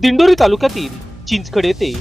दिंडोरी तालुक्यातील चिंचखड येथे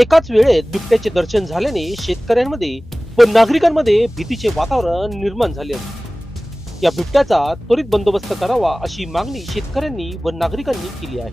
एकाच वेळेत बिबट्याचे दर्शन झाल्याने शेतकऱ्यांमध्ये व नागरिकांमध्ये भीतीचे वातावरण निर्माण झाले आहे. या बिबट्याचा त्वरित बंदोबस्त करावा अशी मागणी शेतकऱ्यांनी व नागरिकांनी केली आहे.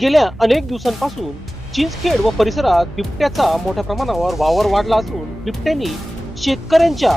गेल्या अनेक दिवसांपासून चिंचखेड व परिसरात बिबट्याचा मोठ्या प्रमाणावर वावर वाढला असून बिबट्यांनी शेतकऱ्यांच्या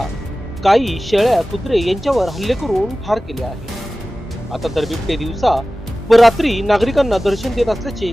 गायी शेळ्या कुत्रे यांच्यावर हल्ले करून ठार केले आहे. आता तर बिबटे दिवसा व रात्री नागरिकांना दर्शन देत असल्याचे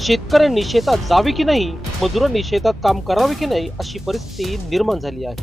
शेतकऱ्यांनी शेतात जावे की नाही मजुरांनी शेतात काम करावे की नाही अशी परिस्थिती निर्माण झाली आहे.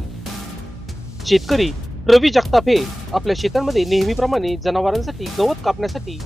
शेतकरी रवी जगताप हे आपल्या शेतांमध्ये नेहमीप्रमाणे जनावरांसाठी गवत कापण्यासाठी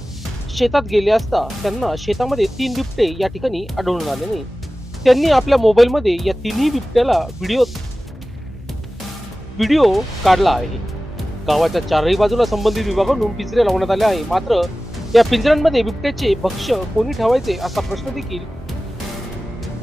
शेतात गेले असता त्यांना शेतामध्ये तीन बिबटे या ठिकाणी आढळून आले नाही. त्यांनी आपल्या मोबाईलमध्ये या तिन्ही बिबट्याला व्हिडिओ व्हिडिओ काढला आहे. गावाच्या चारही बाजूला संबंधित विभागाकडून पिंजरे लावण्यात आले आहे. मात्र या पिंजऱ्यांमध्ये बिबट्याचे भक्ष्य कोणी ठेवायचे असा प्रश्न देखील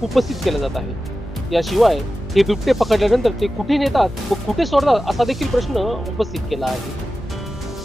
उपस्थित केला जात आहे. याशिवाय हे बिबटे पकडल्यानंतर ते कुठे नेतात व कुठे सोडतात असा देखील प्रश्न उपस्थित केला आहे.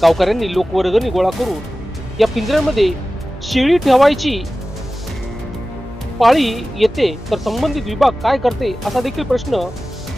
गावकऱ्यांनी लोकवर्गणी गोळा करून या पिंजऱ्यांमध्ये शेळी ठेवायची पाळी येते तर संबंधित विभाग काय करते असा देखील प्रश्न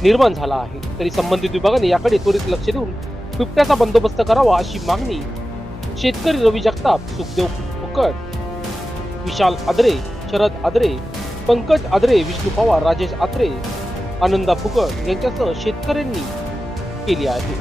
निर्माण झाला आहे. तरी संबंधित विभागाने याकडे त्वरित लक्ष देऊन बिबट्याचा बंदोबस्त करावा अशी मागणी शेतकरी रवी जगताप सुखदेव फुकट विशाल आदरे शरद आदरे पंकज आदरे विष्णू पवार राजेश आत्रे आनंदा फुकट यांच्यासह शेतकऱ्यांनी केली आहे.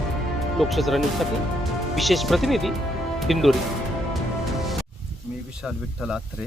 लोकशास्त्र न्यूजसाठी विशेष प्रतिनिधी दिंडोरी. मी विशाल विठ्ठल आत्रे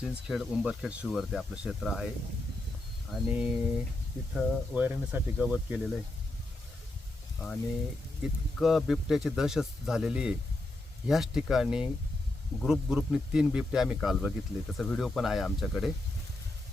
चिंचखेड उंबरखेड शिववरती आपलं क्षेत्र आहे. आणि तिथं वैरणीसाठी गवत केलेलं आहे. आणि इतकं बिबट्याची दहशत झालेली आहे. ह्याच ठिकाणी ग्रुप ग्रुपने तीन बिबटे आम्ही काल बघितले. त्याचा व्हिडिओ पण आहे आमच्याकडे.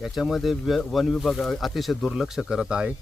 याच्यामध्ये व वन विभाग अतिशय दुर्लक्ष करत आहे.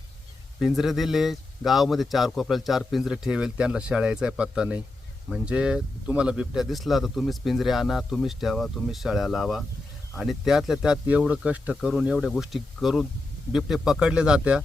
पिंजरे दिले गावामध्ये चार कोपऱ्याला चार पिंजरे ठेवेल त्यांना शाळायचा पत्ता नाही. म्हणजे तुम्हाला बिबट्या दिसला तर तुम्हीच पिंजरे आणा तुम्हीच ठेवा तुम्हीच शाळा लावा. आणि त्यातल्या त्यात एवढं कष्ट करून एवढ्या गोष्टी करून बिबटे पकडले जात्या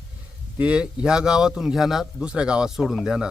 ते ह्या गावातून घेणार दुसऱ्या गावात सोडून देणार.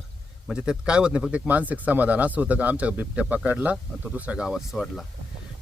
म्हणजे त्यात काय होत नाही फक्त एक मानसिक समाधान असं होतं का आमच्या बिबट्या पकडला आणि तो दुसऱ्या गावात सोडला.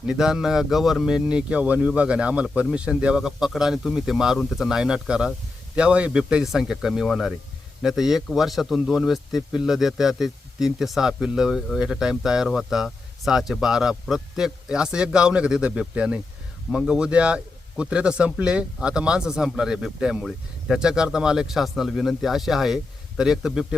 निदान गव्हर्नमेंटने किंवा वन विभागाने आम्हाला परमिशन द्यावा का पकडा आणि तुम्ही ते मारून त्याचा नायनाट करा. तेव्हाही बिबट्याची संख्या कमी होणार आहे. नाही तर एक वर्षातून दोन वेळेस ते पिल्लं देत्या ते तीन ते सहा पिल्लं एट अ टाईम तयार होता सहाचे बारा प्रत्येक असं एक गाव नाही का तिथं बिबट्या नाही. मग उद्या कुत्रे तर संपले आता माणसं संपणार आहे बिबट्यामुळे. त्याच्याकरता मला एक शासनाला विनंती अशी आहे तर एक तर बिबटे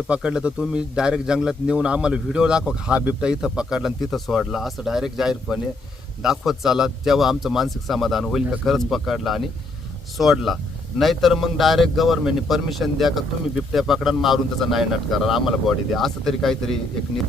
पकडलं तर तुम्ही डायरेक्ट जंगलात नेऊन आम्हाला व्हिडिओ दाखवा हा बिबटा इथं पकडला आणि तिथं सोडला. असं डायरेक्ट जाहीरपणे दाखवत चाला तेव्हा आमचं मानसिक समाधान होईल का? खरंच पकडला आणि सोडला. नाहीतर मग डायरेक्ट गव्हर्नमेंटने परमिशन द्या का तुम्ही बिबट्या पकडा मारून त्याचा नायनाट करा. आम्हाला बॉडी द्या. असं तरी काहीतरी एक नि